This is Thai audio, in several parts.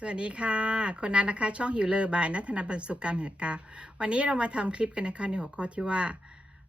สวัสดีค่ะ คนนั้นนะคะ ช่องฮิวเลอร์บายนัทนาบรรสุการเหตุการวันนี้เรามาทำคลิปกันนะคะในหัวข้อที่ว่า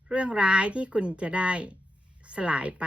เรื่องร้ายที่คุณจะได้สลายไป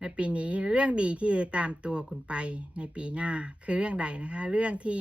ในปีนี้เรื่องดีที่จะตามตัวคุณไปในปีหน้าคือเรื่องใดนะคะ เรื่องที่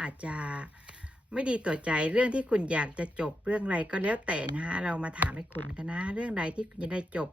อาจจะไม่ดีต่อใจเรื่องที่คุณอยากจะจบเรื่องอะไรก็แล้วแต่นะคะเรามาถามให้คุณกันนะ เรื่องใดที่คุณจะได้จบ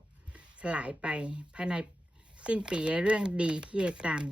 สลายไป ภายในสิ้นปีเรื่องดีที่จะตาม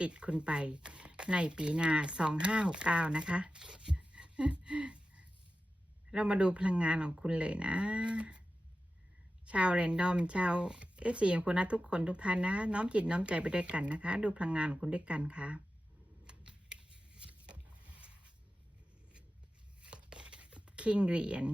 ติดคุณไป ในปีหน้าสองห้าหกเก้านะคะ เรามาดูพลังงานของคุณเลยนะ ชาวเรนดอมชาวเอฟซีของคุณนะทุกคนทุกท่านนะ น้อมจิตน้อมใจไปด้วยกันนะคะ ดูพลังงานของคุณด้วยกันค่ะคิงเหรียญ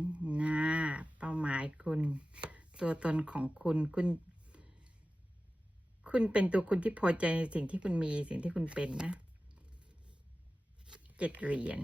นะเป้าหมายคุณ ตัวตนของคุณคุณคุณเป็นตัวคุณที่พอใจในสิ่งที่คุณมีสิ่งที่คุณเป็นนะ เจ็ดเหรียญ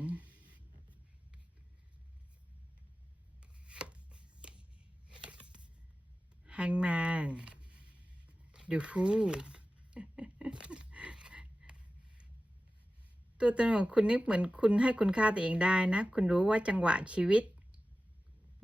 แฮงแมนดูฟูตัวตนของคุณนี่เหมือนคุณให้คุณค่าตัวเองได้นะ คุณรู้ว่าจังหวะชีวิต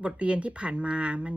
บทเรียนที่ผ่านมามัน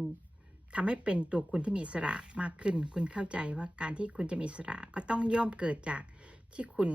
ทำให้เป็นตัวคุณที่มีอิสระมากขึ้น คุณเข้าใจว่าการที่คุณจะมีอิสระก็ต้องย่อมเกิดจากที่คุณ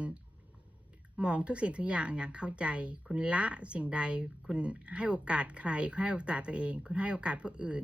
มองทุกสิ่งทุกอย่างอย่างเข้าใจ คุณละสิ่งใด คุณให้โอกาสใคร คุณให้โอกาสตัวเอง คุณให้โอกาสผู้อื่น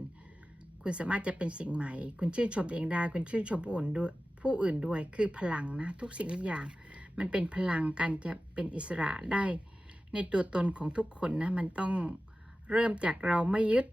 คุณสามารถจะเป็นสิ่งใหม่ คุณชื่นชมตัวเองได้ คุณชื่นชมผู้อื่นด้วยผู้อื่นด้วยคือพลังนะ ทุกสิ่งทุกอย่าง มันเป็นพลังการจะเป็นอิสระได้ ในตัวตนของทุกคนนะ มันต้องเริ่มจากเราไม่ยึด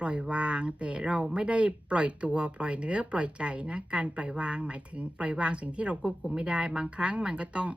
ปล่อยวาง แต่เราไม่ได้ปล่อยตัวปล่อยเนื้อปล่อยใจนะการปล่อยวางหมายถึงปล่อยวางสิ่งที่เราควบคุมไม่ได้ บางครั้งมันก็ต้อง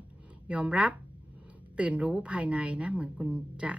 ยอมรับตื่นรู้ภายในนะ เหมือนคุณจะ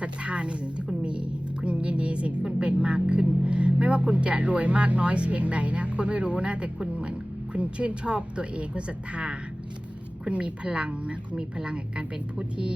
ศรัทธาในสิ่งที่คุณมี คุณยินดีสิ่งที่คุณเป็นมากขึ้น ไม่ว่าคุณจะรวยมากน้อยเพียงใดนะคนไม่รู้นะ แต่คุณเหมือนคุณชื่นชอบตัวเองคุณศรัทธา คุณมีพลังนะคุณมีพลังในการเป็นผู้ที่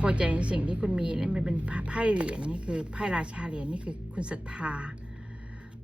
พอใจในสิ่งที่คุณมีและมันเป็นไพ่เหรียญนี่คือไพ่ราชาเหรียญนี่คือคุณศรัทธา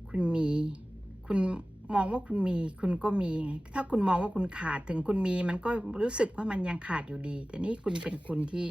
คุณมี คุณมองว่าคุณมี คุณก็มีไงถ้าคุณมองว่าคุณขาดถึงคุณมี มันก็รู้สึกว่ามันยังขาดอยู่ดี แต่นี่คุณเป็นคุณที่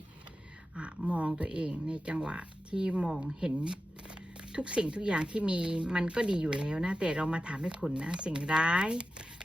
อมองตัวเองในจังหวะที่มองเห็นทุกสิ่งทุกอย่างที่มีมันก็ดีอยู่แล้วนะ แต่เรามาถามให้คุณนะ สิ่งร้าย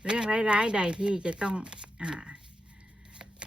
เรื่องร้ายๆใดที่จะต้องอ่า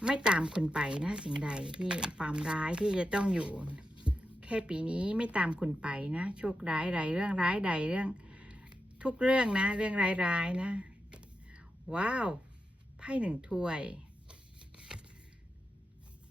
ไม่ตามคุณไปนะ สิ่งใดที่ความร้ายที่จะต้องอยู่ แค่ปีนี้ไม่ตามคุณไปนะโชคร้ายใดเรื่องร้ายใดเรื่อง ทุกเรื่องนะ เรื่องร้ายๆนะ ว้าวไพ่หนึ่งถ้วย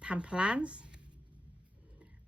ทำพลันส์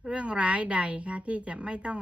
เรื่องร้ายใดคะที่จะไม่ต้อง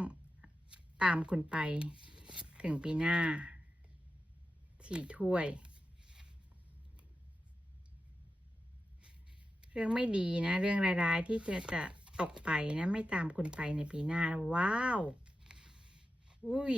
ตามคุณไป ถึงปีหน้าสี่ถ้วย รื่องไม่ดีนะ เรื่องร้ายๆที่จะจะตกไปนะ ไม่ตามคุณไปในปีหน้า ว้าว อุ้ย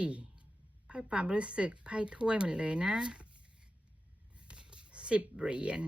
ไพ่ความรู้สึกไพ่ถ้วยเหมดเลยนะสิบเหรียญ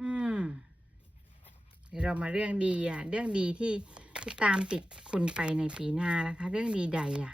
อืมเดี๋ยวเรามาเรื่องดีอะ เรื่องดีที่ที่ตามติดคุณไปในปีหน้านะคะ เรื่องดีใดอะ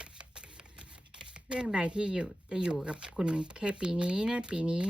เรื่องใดที่อยู่จะอยู่กับคุณแค่ปีนี้นะปีนี้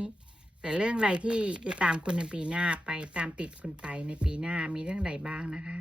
แต่เรื่องใดที่จะตามคุณในปีหน้าไปตามติดคุณไปในปีหน้ามีเรื่องใดบ้างนะคะ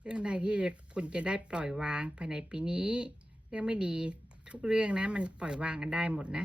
เรื่องใดที่คุณจะได้ปล่อยวางภายในปีนี้ เรื่องไม่ดีทุกเรื่องนะ มันปล่อยวางกันได้หมดนะ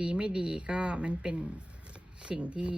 ดีไม่ดีก็มันเป็นสิ่งที่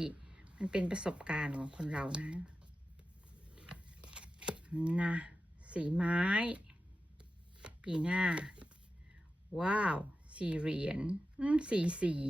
มันเป็นประสบการณ์ของคนเรานะ นะ สีไม้ ปีหน้า ว้าวสี่เหรียญอืมสี่สี่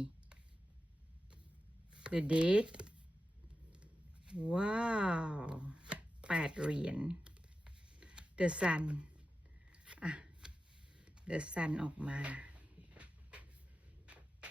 The date ว้าวแปดเหรียญ The sun อะ The sun ออกมา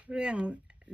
เรื่อง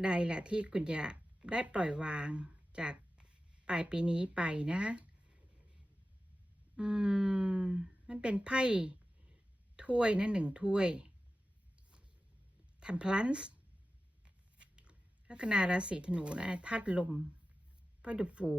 ใดแหละที่คุณจะได้ปล่อยวางจากปลายปีนี้ไปนะ อืม มันเป็นไพ่ถ้วยนะหนึ่งถ้วย ทำพลันส์ลัคนาราศีธนูนะธาตุลมไพ่เดอะฟู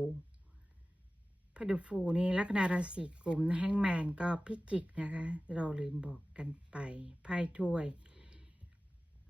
ไพ่พดูฟูนี่ลัคนาราศีกลุ่มนะแฮงแมนก็พิจิกนะคะ เราลืมบอกกันไปไพ่ถ้วย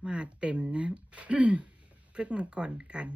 มาเต็มนะพฤกมังกรกัน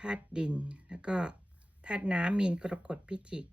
ธาตุดินแล้วก็ธาตุน้ำมีนกรกฎพิจิก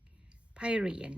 ไพ่เหรียญ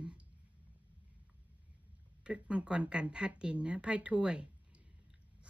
พฤกมังกรกันธาตุดินนะไพ่ถ้วย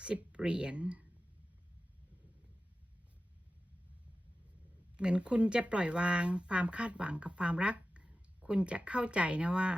สิบเหรียญ เหมือนคุณจะปล่อยวางความคาดหวังกับความรัก คุณจะเข้าใจนะว่า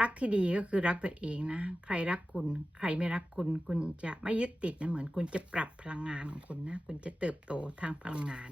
รักที่ดีก็คือรักตัวเองนะ ใครรักคุณ ใครไม่รักคุณ คุณจะไม่ยึดติดนะ เหมือนคุณจะปรับพลังงานของคุณนะ คุณจะเติบโตทางพลังงาน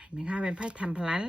เห็นไหมคะเป็นไพ่ทำพลัน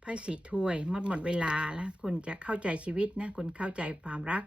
ไพ่สีถ้วยหมดหมดเวลาแล้วคุณจะเข้าใจชีวิตนะ คุณเข้าใจความรัก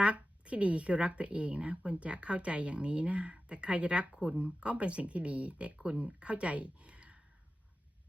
รัก ที่ดีคือรักตัวเองนะคุณจะเข้าใจอย่างนี้นะ แต่ใครจะรักคุณก็เป็นสิ่งที่ดี แต่คุณเข้าใจ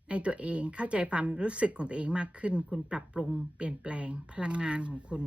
ในตัวเองเข้าใจความรู้สึกของตัวเองมากขึ้น คุณปรับปรุงเปลี่ยนแปลงพลังงานของคุณ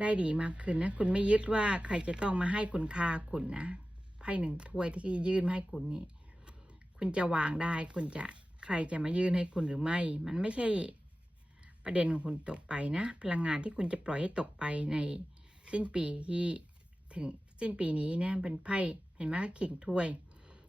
ได้ดีมากขึ้นนะ คุณไม่ยึดว่าใครจะต้องมาให้คุณค่าคุณนะไพ่หนึ่งถ้วยที่ยื่นมาให้คุณนี่ คุณจะวางได้ คุณจะใครจะมายื่นให้คุณหรือไม่ มันไม่ใช่ประเด็นของคุณตกไปนะ พลังงานที่คุณจะปล่อยให้ตกไปใน สิ้นปีที่ถึงสิ้นปีนี้เนี่ยเป็นไพ่เห็นไหมขิงถ้วย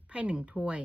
ไพ่หนึ่งถ้วย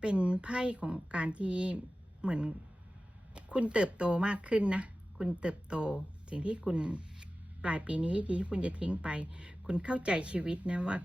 เป็นไพ่ของการที่เหมือนคุณเติบโตมากขึ้นนะ คุณเติบโตสิ่งที่คุณปลายปีนี้ที่คุณจะทิ้งไป คุณเข้าใจชีวิตนะว่า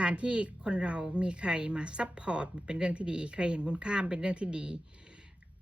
การที่คนเรามีใครมาซัพพอร์ตเป็นเรื่องที่ดี ใครเห็นคุณค่ามเป็นเรื่องที่ดี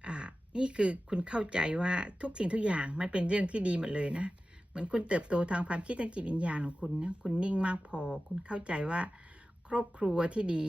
อ่า นี่คือคุณเข้าใจว่าทุกสิ่งทุกอย่างมันเป็นเรื่องที่ดีหมดเลยนะ เหมือนคุณเติบโตทางความคิดทางจิตวิญญาณของคุณนะ คุณนิ่งมากพอ คุณเข้าใจว่า ครอบครัวที่ดี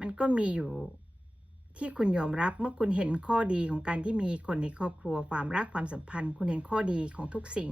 มันก็มีอยู่ที่คุณยอมรับเมื่อคุณเห็นข้อดีของการที่มีคนในครอบครัวความรักความสัมพันธ์ คุณเห็นข้อดีของทุกสิ่ง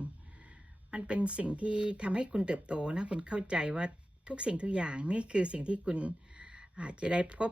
มันเป็นสิ่งที่ทำให้คุณเติบโตนะ คุณเข้าใจว่าทุกสิ่งทุกอย่างนี่คือสิ่งที่คุณอาจจะได้พบ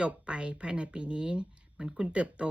จบไปภายในปีนี้ เหมือนคุณเติบโต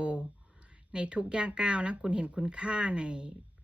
ในทุกย่างก้าวนะคุณเห็นคุณค่าใน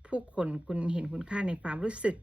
ผู้คนคุณเห็นคุณค่าในความรู้สึก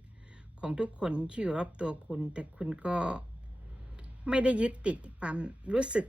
ของทุกคนที่อยู่รอบตัวคุณ แต่คุณก็ไม่ได้ยึดติดความรู้สึก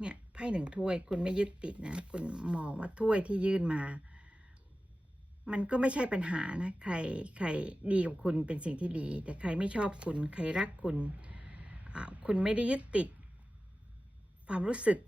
เนี่ยไพ่หนึ่งถ้วย คุณไม่ยึดติดนะ คุณมองว่าถ้วยที่ยื่นมา มันก็ไม่ใช่ปัญหานะใครใครดีกับคุณเป็นสิ่งที่ดี แต่ใครไม่ชอบคุณ ใครรักคุณ คุณไม่ได้ยึดติด ความรู้สึก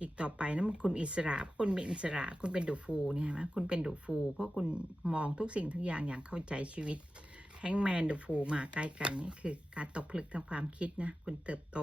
อีกต่อไปนะมันคุณอิสระเพราะคุณเป็นอิสระ คุณเป็นดูฟูเนี่ยไหมคุณเป็นดูฟู เพราะคุณมองทุกสิ่งทุกอย่างอย่างเข้าใจชีวิตแฮงแมนดอะฟูมาใกล้กันนี่คือ การตกผลึกทางความคิดนะ คุณเติบโต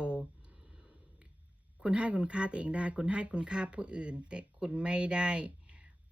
คุณให้คุณค่าตัวเองได้ คุณให้คุณค่าผู้อื่น แต่คุณไม่ได้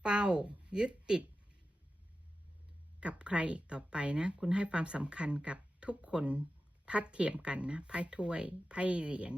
เฝ้ายึดติด กับใครอีกต่อไปนะ คุณให้ความสำคัญกับทุกคนทัดเทียมกันนะไพ่ถ้วยไพ่เหรียญ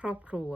ครอบครัว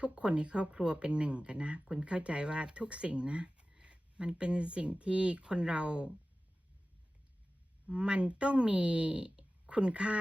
ทุกคนในครอบครัวเป็นหนึ่งกันนะ คุณเข้าใจว่าทุกสิ่งนะ มันเป็นสิ่งที่คนเรา มันต้องมีคุณค่า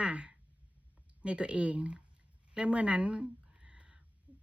ในตัวเอง และเมื่อนั้น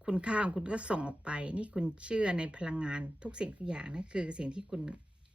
คุณค่าของคุณก็ส่งออกไป นี่คุณเชื่อในพลังงานทุกสิ่งทุกอย่างนะคือสิ่งที่คุณ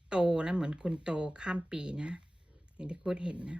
โตนะเหมือนคุณโตข้ามปีนะ สิ่งที่คุณเห็นนะ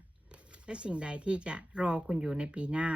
และสิ่งใดที่จะรอคุณอยู่ในปีหน้า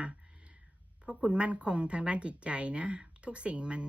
เพราะคุณมั่นคงทางด้านจิตใจนะ ทุกสิ่งมัน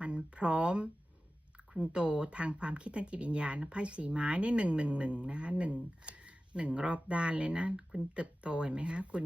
มันพร้อม คุณโตทางความคิดทางจิตวิญญาณไพ่สีไม้นี่หนึ่งหนึ่งหนึ่งนะคะหนึ่งหนึ่งรอบด้านเลยนะ คุณเติบโตเห็นไหมคะ คุณ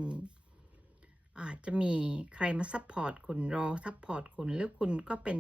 อาจจะมีใครมาซัพพอร์ตคุณรอซัพพอร์ตคุณ หรือคุณก็เป็น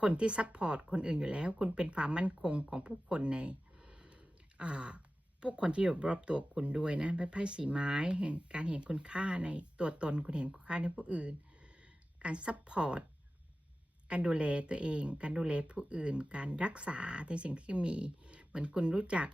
คนที่ซัพพอร์ตคนอื่นอยู่แล้ว คุณเป็นความมั่นคงของผู้คนใน อ่าผู้คนที่อยู่รอบตัวคุณด้วยนะไพ่ไพ่สีไม้เห็นการเห็นคุณค่าในตัวตนคุณเห็นคุณค่าในผู้อื่น การซัพพอร์ตการดูแลตัวเอง การดูแลผู้อื่น การรักษาในสิ่งที่มี เหมือนคุณรู้จัก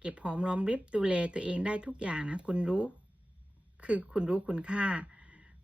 เก็บหอมรอมริบดูแลตัวเองได้ทุกอย่างนะ คุณรู้ คือคุณรู้คุณค่า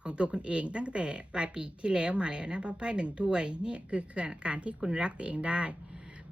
ของตัวคุณเองตั้งแต่ปลายปีที่แล้วมาแล้วนะไพ่หนึ่งถ้วยนี่คือการที่คุณรักตัวเองได้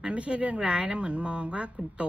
มันไม่ใช่เรื่องร้ายนะเหมือนมองว่าคุณโต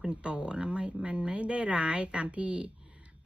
คุณโตแล้วไม่มันไม่ได้ร้ายตามที่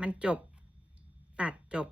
มันจบตัดจบ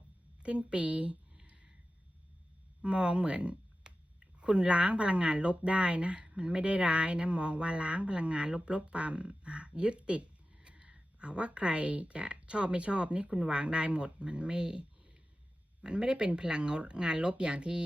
สิ้นปี มองเหมือน คุณล้างพลังงานลบได้นะ มันไม่ได้ร้ายนะ มองว่าล้างพลังงานลบๆความยึดติดว่าใครจะชอบไม่ชอบนี่คุณวางได้หมดมันไม่ มันไม่ได้เป็นพลังงานลบอย่างที่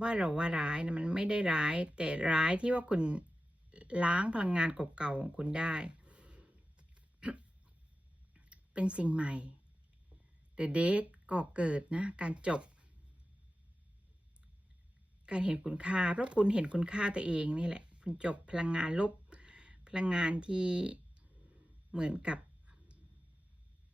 ว่าเราว่าร้ายนะมันไม่ได้ร้าย แต่ร้ายที่ว่าคุณ ล้างพลังงานเก่าๆของคุณได้ เป็นสิ่งใหม่ The Date ก็เกิดนะ การจบ การเห็นคุณค่า เพราะคุณเห็นคุณค่าตัวเองนี่แหละ คุณจบพลังงานลบ พลังงานที่เหมือนกับ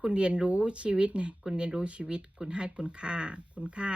คุณเรียนรู้ชีวิตไงคุณเรียนรู้ชีวิต คุณให้คุณค่า คุณค่า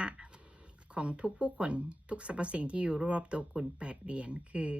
ของทุกผู้คนทุกสรรพสิ่งที่อยู่รอบตัวคุณแปดเหรียญคือ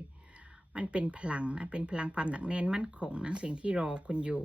มันเป็นพลังนะเป็นพลังความหนักแน่นมั่นคงนะสิ่งที่รอคุณอยู่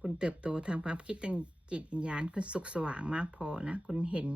คุณเติบโตทางความคิดทางจิตวิญญาณคุณสุขสว่างมากพอนะ คุณเห็น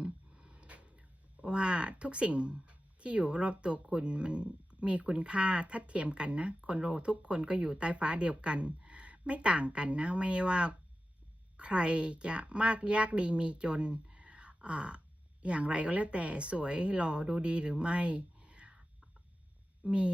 ว่าทุกสิ่งที่อยู่รอบตัวคุณมันมีคุณค่าทัดเทียมกันนะ คนเราทุกคนก็อยู่ใต้ฟ้าเดียวกัน ไม่ต่างกันนะ ไม่ว่าใครจะมากยากดีมีจนอาอย่างไรก็แล้วแต่สวยหล่อดูดีหรือไม่ มี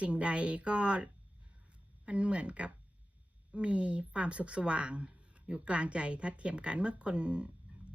สิ่งใดก็มันเหมือนกับมีความสุขสว่าง อยู่กลางใจทัดเทียมกันเมื่อคน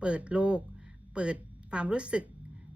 เปิดโลก เปิดความรู้สึก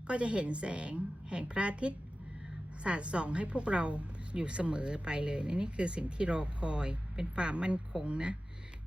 ก็จะเห็นแสงแห่งพระอาทิตย์สาดส่องให้พวกเราอยู่เสมอไปเลยนนี่คือสิ่งที่รอคอยเป็นความมั่นคงนะ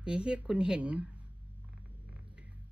ดีที่คุณเห็น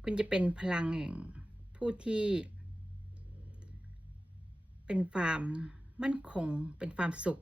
คุณจะเป็นพลังแห่งผู้ที่ เป็นความ มั่นคงเป็นความสุข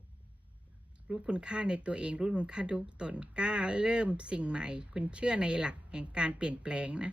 รู้คุณค่าในตัวเอง รู้คุณค่าทุกตนกล้าเริ่มสิ่งใหม่ คุณเชื่อในหลักแห่งการเปลี่ยนแปลงนะ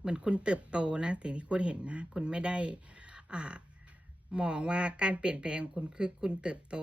เหมือนคุณเติบโตนะสิ่งที่คุณเห็นนะ คุณไม่ได้อ่ามองว่าการเปลี่ยนแปลงของคุณคือคุณเติบโต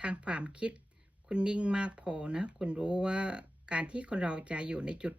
ทางความคิด คุณนิ่งมากพอนะ คุณรู้ว่าการที่คนเราจะอยู่ในจุด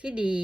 ที่ดี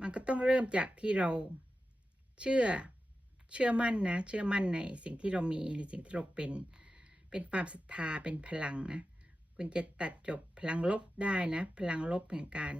มันก็ต้องเริ่มจากที่เราเชื่อ เชื่อมั่นนะ เชื่อมั่นในสิ่งที่เรามีในสิ่งที่เราเป็น เป็นความศรัทธาเป็นพลังนะ คุณจะตัดจบพลังลบได้นะ พลังลบแห่งการ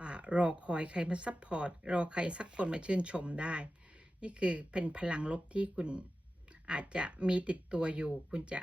อรอคอยใครมาซัพพอร์ตรอใครสักคนมาชื่นชมได้ นี่คือเป็นพลังลบที่คุณอาจจะมีติดตัวอยู่ คุณจะ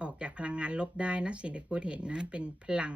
ออกจากพลังงานลบได้นะสิ่งที่คุณเห็นนะ เป็นพลัง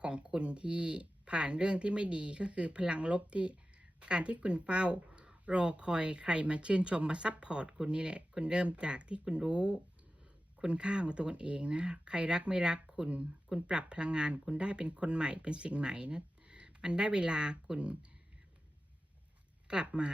ของคุณที่ผ่านเรื่องที่ไม่ดีก็คือพลังลบที่การที่คุณเฝ้า รอคอยใครมาชื่นชมมาซัพพอร์ตคุณนี่แหละ คุณเริ่มจากที่คุณรู้คุณค่าของตัวคุณเองนะ ใครรักไม่รักคุณ คุณปรับพลังงาน คุณได้เป็นคนใหม่เป็นสิ่งใหม่นะ มันได้เวลาคุณ กลับมา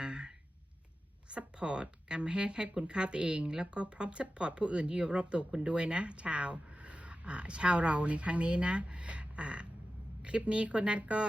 ซัพพอร์ตการมาให้ให้คุณค่าตัวเอง แล้วก็พร้อมซัพพอร์ตผู้อื่นที่อยู่รอบตัวคุณด้วยนะ ชาวชาวเราในครั้งนี้นะคลิปนี้คนนัดก็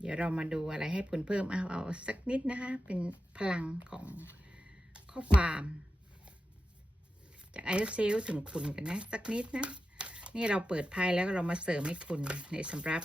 เดี๋ยวเรามาดูอะไรให้คุณเพิ่มเอาเอาสักนิดนะคะ เป็นพลังของข้อความ จากไอเซลถึงคุณกันนะ สักนิดนะ นี่เราเปิดไพ่แล้วเรามาเสริมให้คุณในสำหรับ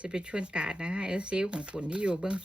สเปชวลการ์ดนะคะเอลซิลของคุณที่อยู่เบื้อง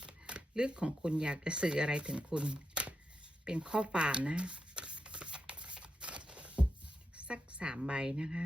ลึกของคุณอยากจะสื่ออะไรถึงคุณ เป็นข้อความนะ สักสามใบนะคะ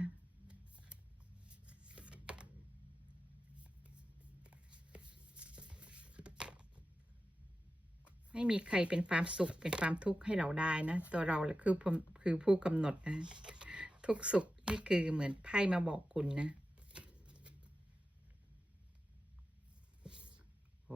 ไม่มีใครเป็นความสุขเป็นความทุกข์ให้เราได้นะ ตัวเราคือผมคือผู้กำหนดนะ ทุกสุขนี่คือเหมือนไพ่มาบอกคุณนะ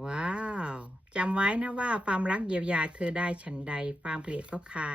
ว้าวจำไว้นะว่าความรักเยียวยาเธอได้ฉันใด ความเกลียดก็ค่า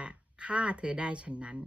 ฆ่าเธอได้ฉันนั้น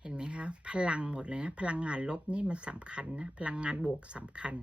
เห็นไหมคะ พลังหมดเลยนะ พลังงานลบนี่มันสำคัญนะ พลังงานบวกสำคัญ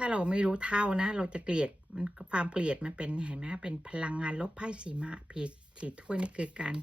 ถ้าเราไม่รู้เท่านะ เราจะเกลียดมันความเกลียดมันเป็นเห็นไหมเป็นพลังงานลบไพ่สีมาผีสีถ้วยนี่คือการ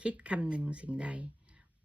คิดคำหนึ่งสิ่งใด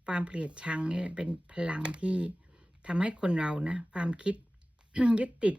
ความเกลียดชังเนี่ยเป็นพลังที่ทำให้คนเรานะความคิดยึดติด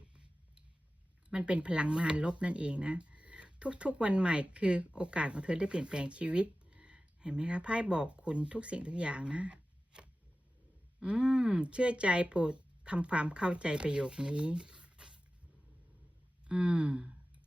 มันเป็นพลังงานลบนั่นเองนะ ทุกๆวันใหม่คือโอกาสของเธอได้เปลี่ยนแปลงชีวิต เห็นไหมคะไพ่บอกคุณทุกสิ่งทุกอย่างนะ อืม เชื่อใจโปรดทำความเข้าใจประโยคนี้ อืม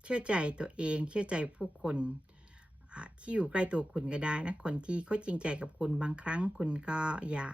เชื่อใจตัวเอง เชื่อใจผู้คนที่อยู่ใกล้ตัวคุณก็ได้นะ คนที่เขาจริงใจกับคุณบางครั้งคุณก็อย่า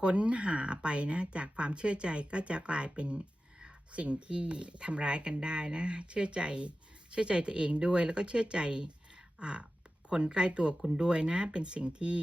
ค้นหาไปนะ จากความเชื่อใจก็จะกลายเป็นสิ่งที่ทำร้ายกันได้นะ เชื่อใจเชื่อใจตัวเองด้วย แล้วก็เชื่อใจคนใกล้ตัวคุณด้วยนะ เป็นสิ่งที่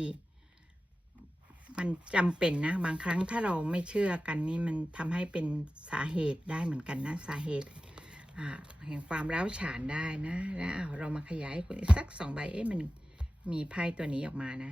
มันจำเป็นนะ บางครั้งถ้าเราไม่เชื่อกันนี่มันทำให้เป็นสาเหตุได้เหมือนกันนะ สาเหตุ แห่งความร้าวฉานได้นะแล้วอ้าเรามาขยายให้คุณสักสองใบเอ๊ะมันมีไพ่ตัวนี้ออกมานะ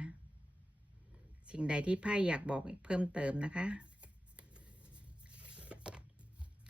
สิ่งใดที่ไพ่อยากบอกเพิ่มเติมนะคะ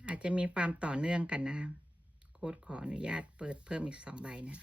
อาจจะมีความต่อเนื่องกันนะโค้ดขออนุญาตเปิดเพิ่มอีกสองใบนะ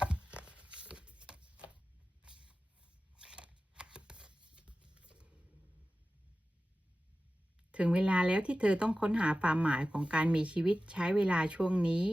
ถึงเวลาแล้วที่เธอต้องค้นหาความหมายของการมีชีวิตใช้เวลาช่วงนี้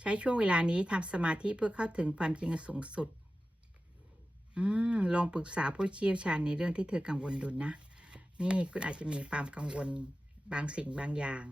ใช้ช่วงเวลานี้ทำสมาธิเพื่อเข้าถึงความจริงสูงสุด อืมลองปรึกษาผู้เชี่ยวชาญในเรื่องที่เธอกังวลดูนะ นี่คุณอาจจะมีความกังวลบางสิ่งบางอย่าง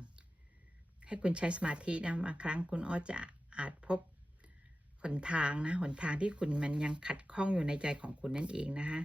ให้คุณใช้สมาธินะบางครั้งคุณอ้อจะอาจพบหนทางนะหนทางที่คุณมันยังขัดข้องอยู่ในใจของคุณนั่นเองนะคะ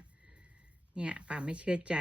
เนี่ยความไม่เชื่อใจ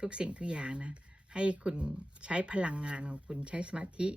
ทุกสิ่งทุกอย่างนะ ให้คุณใช้พลังงานของคุณใช้สมาธิ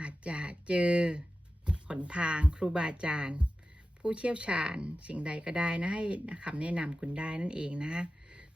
อาจจะเจอหนทางครูบาอาจารย์ ผู้เชี่ยวชาญสิ่งใดก็ได้นะให้คำแนะนำคุณได้นั่นเองนะคะ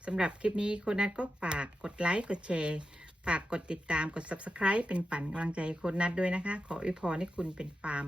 สำหรับคลิปนี้คนนัทก็ฝากกดไลค์กดแชร์ฝากกดติดตามกด subscribe เป็นปั่นกำลังใจโคนนัดด้วยนะคะ ขออวยพรให้คุณเป็นความ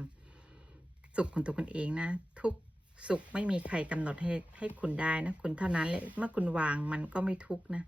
สุขของตัวคุณเองนะ ทุกสุขไม่มีใครกำหนดให้ให้คุณได้นะ คุณเท่านั้นแหละเมื่อคุณวางมันก็ไม่ทุกข์นะ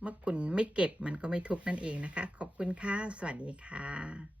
เมื่อคุณไม่เก็บมันก็ไม่ทุกนั่นเองนะคะ ขอบคุณค่ะ สวัสดีค่ะ